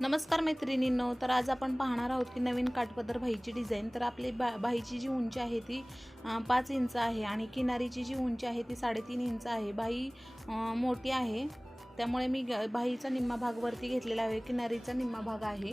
नमस्कार मैत्रिणींनो तर आज आपण पाहणार आहोत की नवीन काठपदर भाईची डिझाईन. तर आपली बा भाईची जी उंची आहे ती पाच इंच आहे आणि किनारीची जी उंची आहे ती साडेतीन इंच आहे. बाई मोठी आहे. त्यामुळे मी ग- बाईचा निम्मा भाग वरती घेतलेला आहे किनारीचा निम्मा भाग आहे.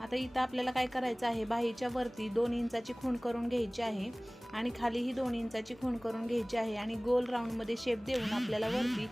आता इथं आपल्याला काय करायचं आहे बाईच्या वरती दोन इंचाची खूण करून घ्यायची आहे आणि खालीही दोन इंचाची खूण करून घ्यायची आहे आणि गोल राऊंडमध्ये शेप देऊन आपल्याला वरती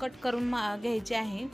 कट करून मा घ्यायची आहे.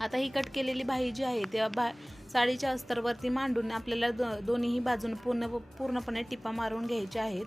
आता ही कट केलेली बाही जी आहे त्या बा साडीच्या अस्तरवरती मांडून आपल्याला दो दोन्हीही बाजून पूर्ण पूर्णपणे टिपा मारून घ्यायच्या आहेत.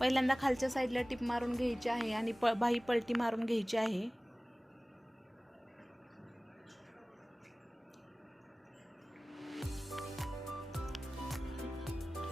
पहिल्यांदा खालच्या साईडला टिप मारून घ्यायची आहे आणि प बाही पलटी मारून घ्यायची आहे.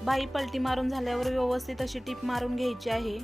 बाई पलटी मारून झाल्यावर व्यवस्थित अशी टिप मारून घ्यायची आहे.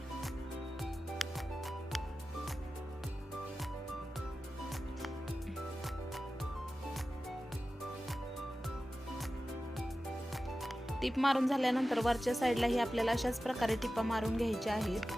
टिप मारून झाल्यानंतर वरच्या साईडलाही आपल्याला अशाच प्रकारे टिपा मारून घ्यायच्या आहेत.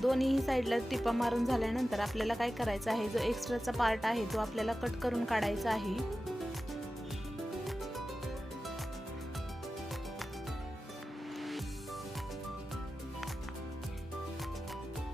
दोन्हीही साईडला टिपा मारून झाल्यानंतर आपल्याला काय करायचं आहे? जो एक्स्ट्राचा पार्ट आहे तो आपल्याला कट करून काढायचा आहे.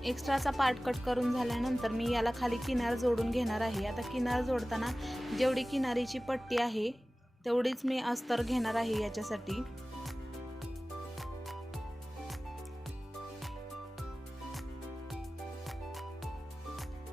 एक्स्ट्राचा पार्ट कट करून झाल्यानंतर मी याला खाली किनार जोडून घेणार आहे. आता किनार जोडताना जेवढी किनारीची पट्टी आहे तेवढीच मी अस्तर घेणार आहे याच्यासाठी.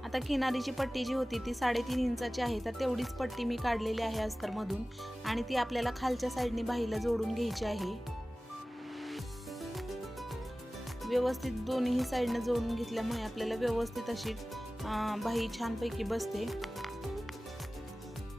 आता किनारीची पट्टी जी होती ती साडेतीन इंचाची आहे तर तेवढीच पट्टी मी काढलेली आहे अस्तरमधून आणि ती आपल्याला खालच्या साईडने बाहीला जोडून घ्यायची आहे. व्यवस्थित दोन्ही साईडनं जोडून घेतल्यामुळे आपल्याला व्यवस्थित अशी बाही छानपैकी बसते.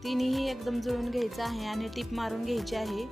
तिन्ही एकदम जुळून घ्यायचं आहे आणि टीप मारून घ्यायची आहे.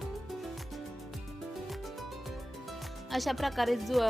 अशा प्रकारे जु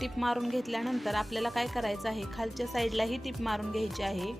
टीप मारून घेतल्यानंतर आपल्याला काय करायचं आहे? खालच्या साईडलाही टीप मारून घ्यायची आहे.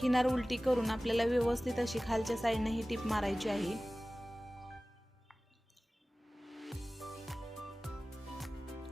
किनार उलटी करून आपल्याला व्यवस्थित अशी खालच्या साईडने ही टीप मारायची आहे.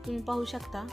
तुम्ही पाहू शकता.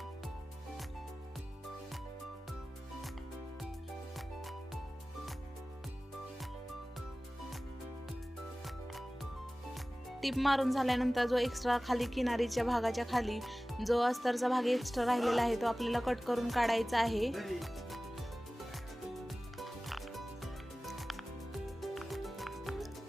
टीप मारून झाल्यानंतर जो एक्स्ट्रा खाली किनारीच्या भागाच्या खाली जो अस्तरचा भाग एक्स्ट्रा राहिलेला आहे तो आपल्याला कट करून काढायचा आहे.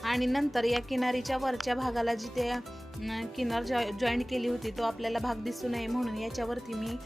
आणि नंतर या किनारीच्या वरच्या भागाला जिथे किनार जॉ जॉईंट केली होती तो आपल्याला भाग दिसू नये म्हणून याच्यावरती मी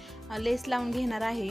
लेस लावून घेणार आहे.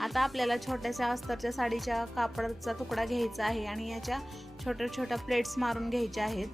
आता आपल्याला छोट्याशा अस्तरच्या साडीच्या कापडाचा तुकडा घ्यायचा आहे आणि याच्या छोट्या छोट्या प्लेट्स मारून घ्यायच्या आहेत.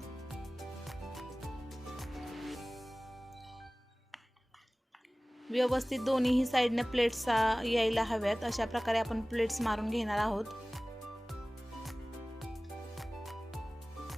व्यवस्थित दोन्हीही साईडने प्लेट्स यायला हव्यात. अशा प्रकारे आपण प्लेट्स मारून घेणार आहोत.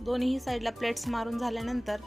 दोन्हीही साईडला प्लेट्स मारून झाल्यानंतर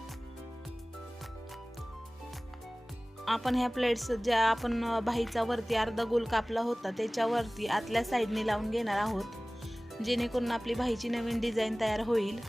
आपण ह्या प्लेट्स ज्या आपण अ, बाहीचा वरती अर्धा गोल कापला होता त्याच्यावरती आतल्या साईडने लावून घेणार आहोत. जेणेकरून आपली भाईची नवीन डिझाईन तयार होईल.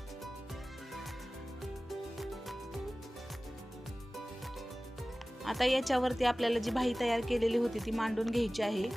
आता याच्यावरती आपल्याला जी भाई तयार केलेली होती ती मांडून घ्यायची आहे.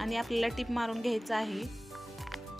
आणि आपल्याला टिप मारून घ्यायचा आहे.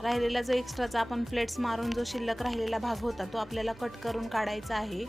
राहिलेला जो एक्स्ट्राचा आपण प्लेट्स मारून जो शिल्लक राहिलेला भाग होता तो आपल्याला कट करून काढायचा आहे.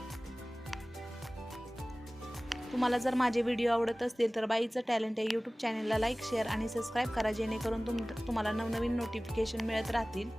तुम्हाला जर माझे व्हिडिओ आवडत असतील तर बाईचं टॅलेंट या यूट्यूब चॅनलला लाईक शेअर आणि सबस्क्राईब करा जेणेकरून तुम तुम्हाला नवनवीन नोटिफिकेशन मिळत राहतील.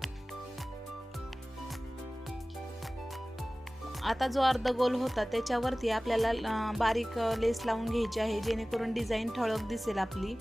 आता जो अर्ध गोल होता त्याच्यावरती आपल्याला बारीक लेस लावून घ्यायची आहे जेणेकरून डिझाईन ठळक दिसेल आपली.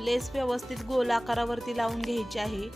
लेस व्यवस्थित गोल आकारावरती लावून घ्यायची आहे.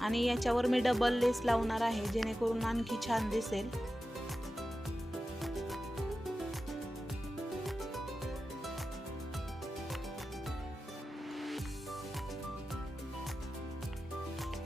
आणि याच्यावर मी डबल लेस लावणार आहे जेणेकरून आणखी छान दिसेल.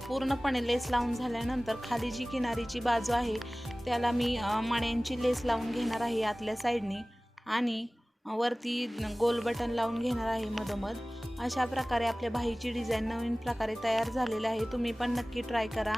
पूर्णपणे लेस लावून झाल्यानंतर खाली जी किनारीची बाजू आहे त्याला मी मण्यांची लेस लावून घेणार आहे आतल्या साईडनी. आणि वरती गोल बटन लावून घेणार आहे मधोमध. अशा प्रकारे आपल्या भाईची डिझाईन नवीन प्रकारे तयार झालेली आहे. तुम्ही पण नक्की ट्राय करा.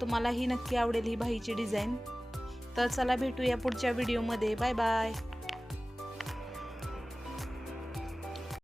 तुम्हालाही नक्की आवडेल ही भाईची डिझाईन. तर चला भेटूया पुढच्या व्हिडिओमध्ये. Bye bye.